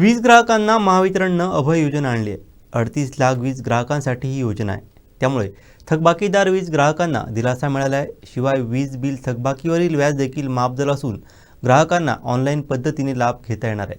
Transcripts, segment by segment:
वीज ग्राहकांना महावितरणनं अभय योजना आणली आहे. अडतीस लाख वीज ग्राहकांसाठी ही योजना आहे. त्यामुळे थकबाकीदार वीज ग्राहकांना दिलासा मिळाला आहे. शिवाय वीज बिल थकबाकीवरील व्याज देखील माफ झालं असून ग्राहकांना ऑनलाईन पद्धतीने लाभ घेता येणार आहे.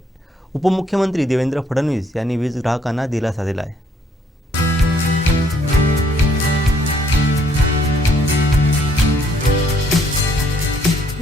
उपमुख्यमंत्री देवेंद्र फडणवीस यांनी वीज ग्राहकांना दिलासा दिला आहे.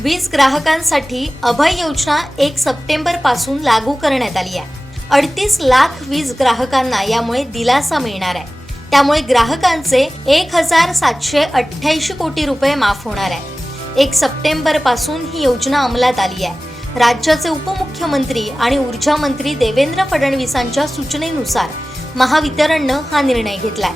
वीज ग्राहकांसाठी अभय योजना एक सप्टेंबरपासून लागू करण्यात आली आहे. अडतीस लाख वीज ग्राहकांना यामुळे दिलासा मिळणार आहे. त्यामुळे ग्राहकांचे एक हजार सातशे अठ्ठ्याऐंशी कोटी रुपये माफ होणार आहे. एक सप्टेंबरपासून ही योजना अंमलात आली आहे. राज्याचे उपमुख्यमंत्री आणि ऊर्जा मंत्री देवेंद्र फडणवीसांच्या सूचनेनुसार महावितरणनं हा निर्णय घेतलाय.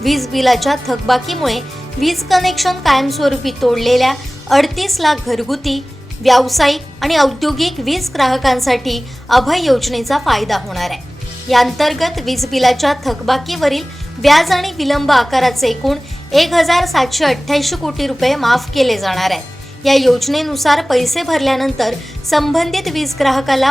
वीज बिलाच्या थकबाकीमुळे वीज कनेक्शन कायमस्वरूपी तोडलेल्या अडतीस लाख घरगुती व्यावसायिक आणि औद्योगिक वीज ग्राहकांसाठी अभय योजनेचा फायदा होणार आहे. या अंतर्गत वीज बिलाच्या थकबाकीवरील व्याज आणि विलंब आकाराचे एकूण एक हजार सातशे अठ्ठ्याऐंशी कोटी रुपये माफ केले जाणार आहेत. या योजनेनुसार पैसे भरल्यानंतर संबंधित वीज ग्राहकाला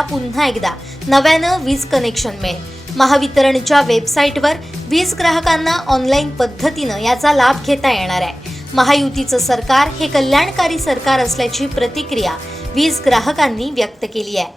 पुन्हा एकदा नव्यानं वीज कनेक्शन मिळेल. महावितरणच्या वेबसाईटवर वीज ग्राहकांना ऑनलाईन पद्धतीनं याचा लाभ घेता येणार आहे. महायुतीचं सरकार हे कल्याणकारी सरकार असल्याची प्रतिक्रिया वीज ग्राहकांनी व्यक्त केली आहे.